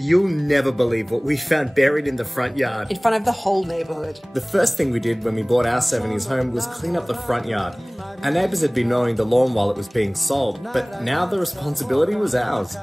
You'll never believe what we found buried in the front yard. In front of the whole neighborhood. The first thing we did when we bought our 70s home was clean up the front yard. Our neighbours had been mowing the lawn while it was being sold, but now the responsibility was ours.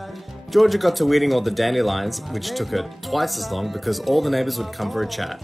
Georgia got to weeding all the dandelions, which took her twice as long because all the neighbours would come for a chat.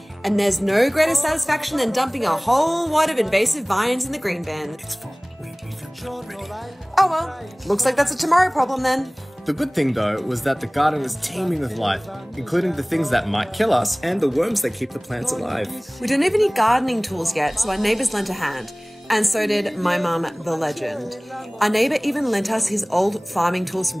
And there's no greater satisfaction than dumping a whole wad of invasive vines in the green bin. It's full. We, we it. Oh well, looks like that's a tomorrow problem then. The good thing though was that the garden was teeming with life, including the things that might kill us and the worms that keep the plants alive. We don't have any gardening tools yet, so our neighbours lent a hand. And so did my mum, the legend. Our neighbour even lent us his old farming tools from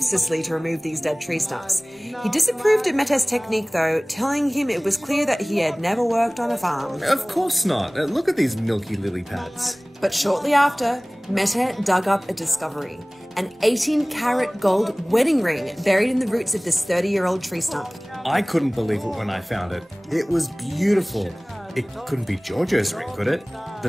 Sicily to remove these dead tree stumps. He disapproved of Mete's technique though, telling him it was clear that he had never worked on a farm. Of course not. Look at these milky lily pads. But shortly after, Mete dug up a discovery an 18 carat gold wedding ring buried in the roots of this 30 year old tree stump. I couldn't believe it when I found it. It was beautiful. It couldn't be Giorgio's ring, could it? The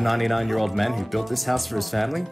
99 year old man who built this house for his family?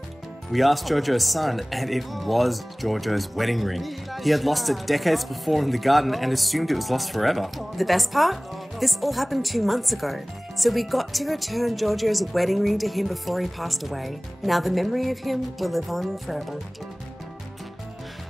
We asked Giorgio's son, and it was Giorgio's wedding ring. He had lost it decades before in the garden and assumed it was lost forever. The best part? This all happened two months ago, so we got to return Giorgio's wedding ring to him before he passed away. Now the memory of him will live on forever.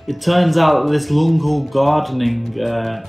It turns out this long haul gardening uh,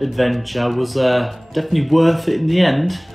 adventure was uh, definitely worth it in the end.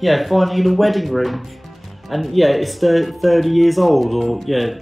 yeah, finding a wedding ring. And yeah, it's thir- 30 years old, or yeah,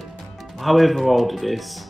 however old it is.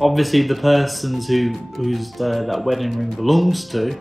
Obviously, the persons who whose uh, that wedding ring belongs to,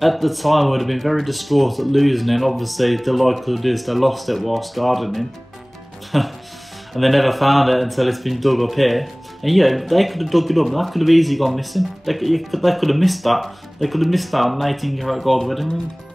at the time would have been very distraught at losing it. Obviously, the likelihood is they lost it whilst gardening. and they never found it until it's been dug up here. And yeah, they could have dug it up, that could have easily gone missing. They could, they could have missed that. They could have missed that on an 18 carat gold wedding ring.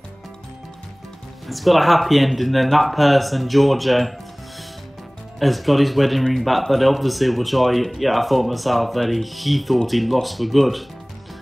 It's got a happy ending, then that person, Georgia, has got his wedding ring back. That obviously, which I, yeah, I thought myself that he, he thought he lost for good,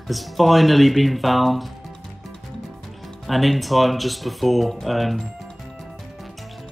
has finally been found. And in time, just before um,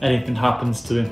anything happens to him.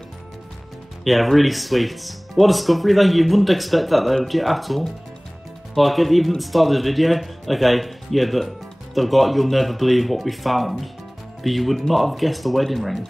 Yeah, really sweet. What a discovery though, you wouldn't expect that though, would you, at all? Like, at even the start of the video, okay, yeah, that they've got, you'll never believe what we found. But you would not have guessed the wedding ring.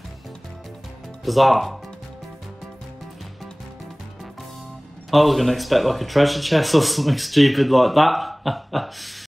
Bizarre. I was going to expect like a treasure chest or something stupid like that.